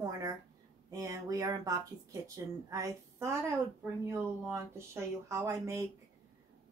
Corner and we are in Bopchi's kitchen. I thought I would bring you along to show you how I make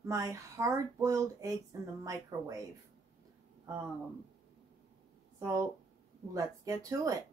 my hard-boiled eggs in the microwave. Um, so let's get to it.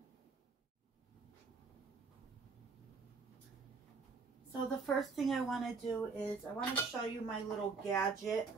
So the first thing I want to do is I want to show you my little gadget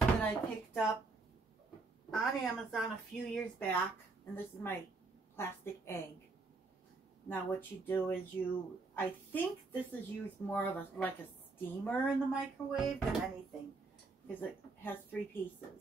that I picked up on Amazon a few years back and this is my plastic egg. Now what you do is you, I think this is used more of a, like a steamer in the microwave than anything because it has three pieces.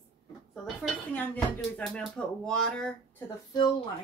So the first thing I'm going to do is I'm going to put water to the fill line,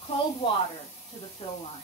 cold water to the fill line.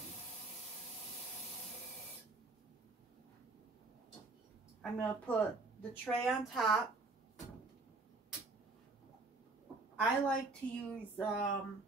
I'm going to put the tray on top. I like to use um,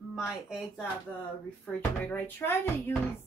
my eggs out of the refrigerator. I try to use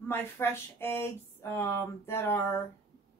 my fresh eggs um, that are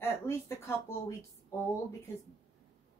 at least a couple of weeks old because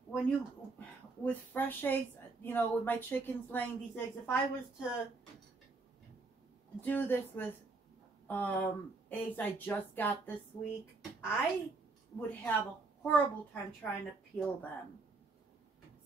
when you, with fresh eggs, you know, with my chickens laying these eggs, if I was to do this with um, eggs I just got this week, I would have a horrible time trying to peel them.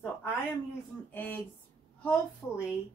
So I am using eggs, hopefully,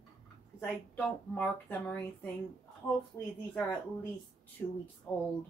because I don't mark them or anything, hopefully these are at least two weeks old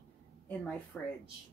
in my fridge.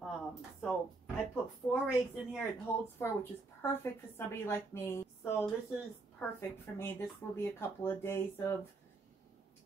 Um, so I put four eggs in here. It holds four, which is perfect for somebody like me. So this is perfect for me. This will be a couple of days of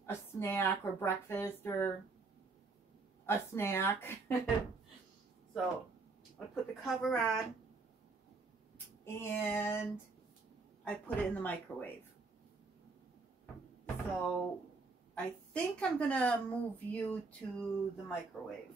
a snack or breakfast or a snack. so I put the cover on and I put it in the microwave. So I think I'm going to move you to the microwave.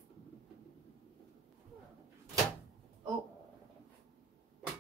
Oh,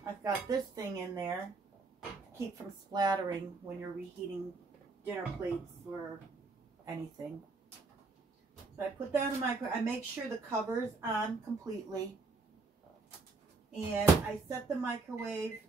I've got this thing in there to keep from splattering when you're reheating dinner plates or anything. So I put that in the microwave. I make sure the cover's on completely. And I set the microwave,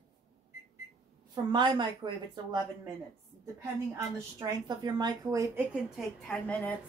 for my microwave, it's 11 minutes depending on the strength of your microwave, it can take 10 minutes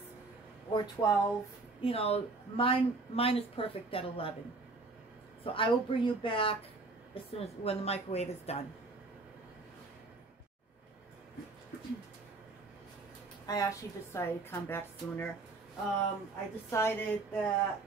or 12. You know, mine mine is perfect at 11. So I will bring you back as soon as when the microwave is done. I actually decided to come back sooner. Um, I decided that,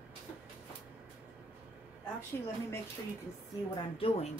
actually let me make sure you can see what I'm doing.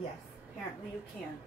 Yes apparently you can.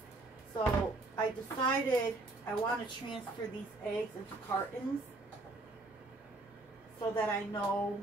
So I decided I want to transfer these eggs into cartons so that I know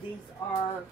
these are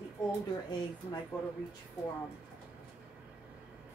the older eggs when I go to reach for them.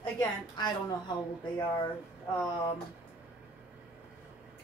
Again, I don't know how old they are. Um,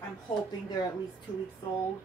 I'm hoping they're at least two weeks old.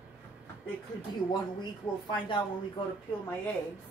They could be one week. We'll find out when we go to peel my eggs.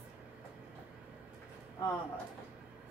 Uh,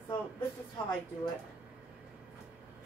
so this is how I do it.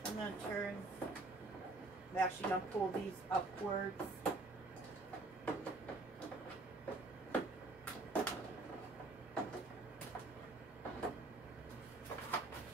I'm going to turn, I'm actually going to pull these upwards.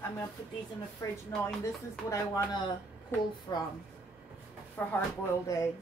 I'm going to put these in the fridge knowing this is what I want to pull from for hard-boiled eggs.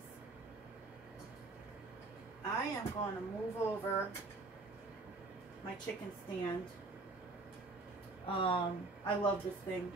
I am going to move over my chicken stand. Um, I love this thing.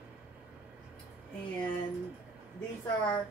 And these are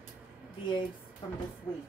the eggs from this week.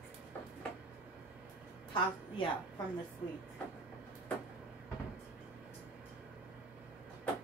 Pos yeah, from this week. So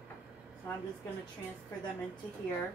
I'm just going to transfer them into here.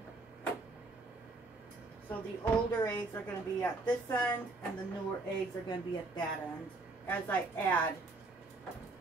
So the older eggs are going to be at this end and the newer eggs are going to be at that end as I add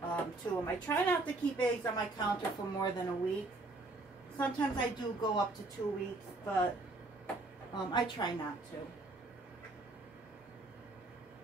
um, to them. I try not to keep eggs on my counter for more than a week Sometimes I do go up to two weeks, but um, I try not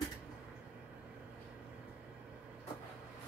to.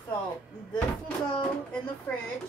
So this will go in the fridge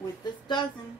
with this dozen.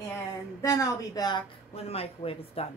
And then I'll be back when the microwave is done.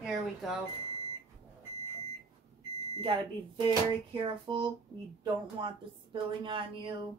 Here we go. You got to be very careful. You don't want the spilling on you.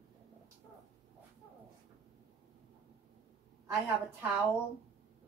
I have a towel,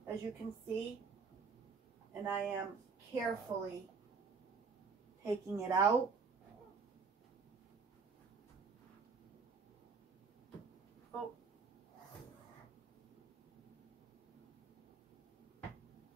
as you can see, and I am carefully taking it out. Oh.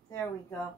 There we go.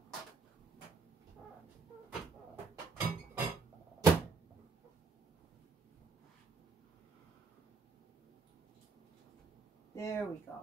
There we go.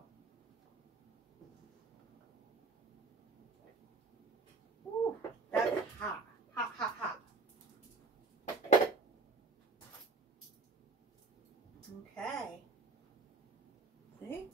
Ooh, that's hot. Hot, hot, hot. Okay. See?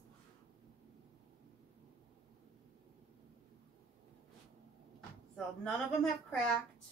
So none of them have cracked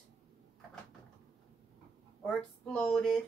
or exploded.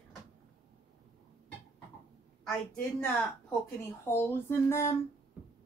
I did not poke any holes in them.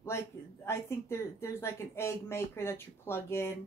Like, I think there, there's like an egg maker that you plug in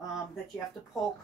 um, that you have to poke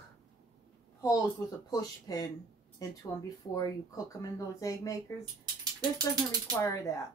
holes with a push pin into them before you cook them in those egg makers. This doesn't require that.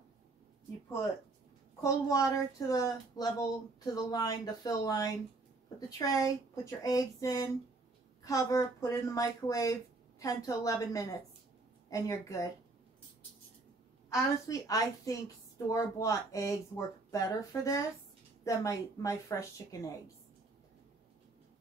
You put cold water to the level, to the line, the fill line, put the tray, put your eggs in, cover, put in the microwave, 10 to 11 minutes, and you're good honestly, I think store-bought eggs work better for this than my, my fresh chicken eggs.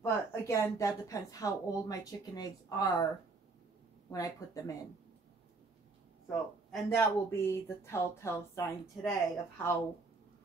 But again, that depends how old my chicken eggs are when I put them in. So, and that will be the telltale sign today of how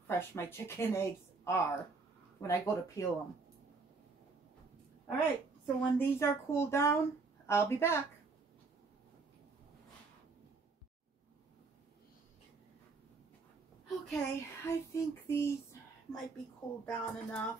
fresh my chicken eggs are when I go to peel them. All right, so when these are cooled down, I'll be back. Okay, I think these might be cooled down enough.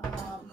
Um,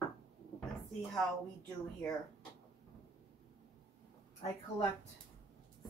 let's see how we do here. I collect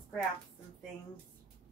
scraps and things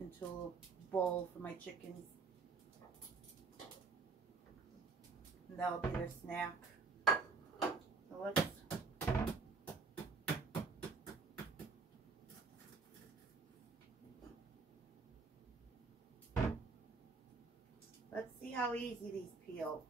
into a bowl for my chickens. And that'll be their snack. So let's Let's see how easy these peel.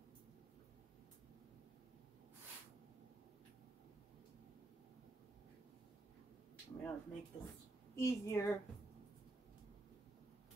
I'm going to make this easier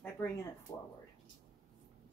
by bringing it forward.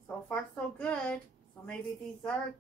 So far so good. So maybe these are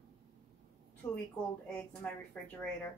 two week old eggs in my refrigerator.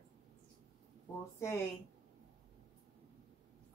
We'll see.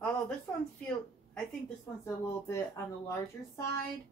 Although this one feels, I think this one's a little bit on the larger side.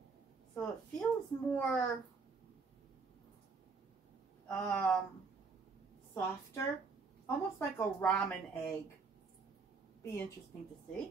So it feels more um, softer, almost like a ramen egg. Be interesting to see.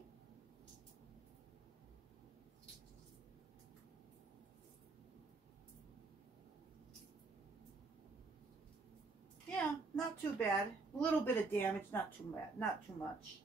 Yeah, not too bad. A little bit of damage, not too bad, not too much.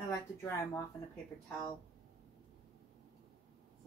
I like to dry them off in a paper towel.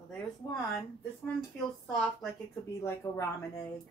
So there's one. This one feels soft, like it could be like a ramen egg.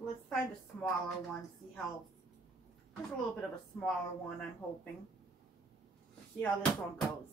Let's, let's find a smaller one, see how, there's a little bit of a smaller one, I'm hoping. See how this one goes.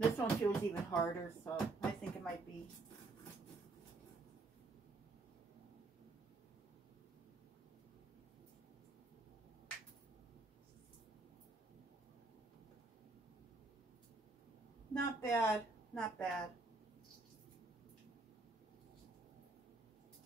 This one feels even harder, so I think it might be Not bad, not bad.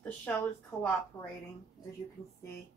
The shell is cooperating, as you can see.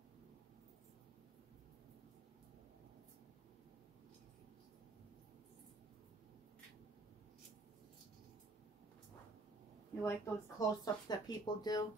You like those close-ups that people do?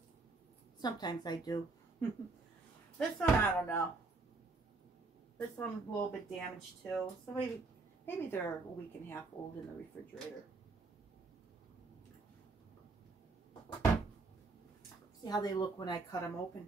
Sometimes I do. this one, I don't know. This one's a little bit damaged too. So maybe Maybe they're a week and a half old in the refrigerator. See how they look when I cut them open.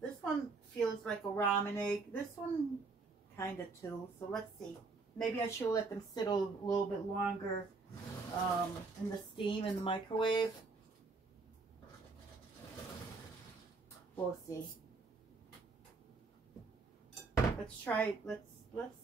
This one feels like a ramen egg. This one kind of too. So let's see. Maybe I should let them sit a little bit longer um, in the steam in the microwave. We'll see. Let's try, let's, let's,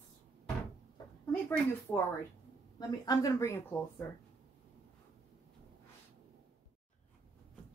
let me bring you forward. Let me, I'm going to bring you closer.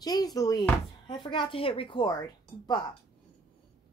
Jeez Louise, I forgot to hit record, but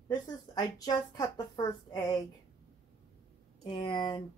this is, I just cut the first egg and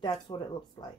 that's what it looks like.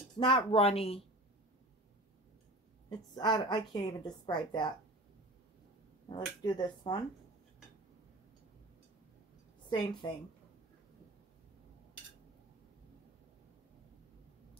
It's not runny. It's, I, I can't even describe that. Now let's do this one. Same thing.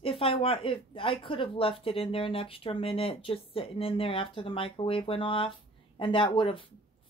if I want, if I could have left it in there an extra minute, just sitting in there after the microwave went off, and that would have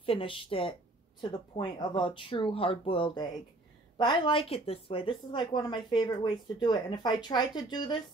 finished it to the point of a true hard-boiled egg. But I like it this way. This is like one of my favorite ways to do it. And if I tried to do this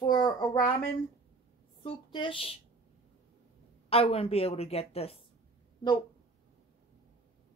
for a ramen soup dish, I wouldn't be able to get this. Nope.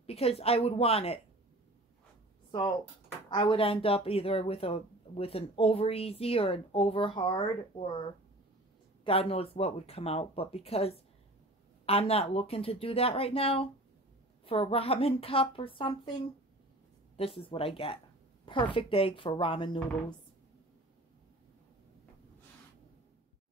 Because I would want it. So I would end up either with a with an over easy or an over hard or God knows what would come out. But because I'm not looking to do that right now for a ramen cup or something, this is what I get. Perfect egg for ramen noodles.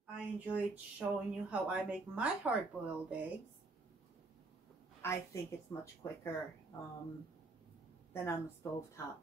I enjoyed showing you how I make my hard-boiled eggs. I think it's much quicker um, than on the stove top.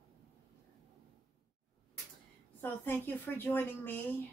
So thank you for joining me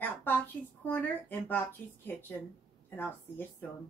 at Bopchi's Corner in Bopchi's Kitchen. And I'll see you soon.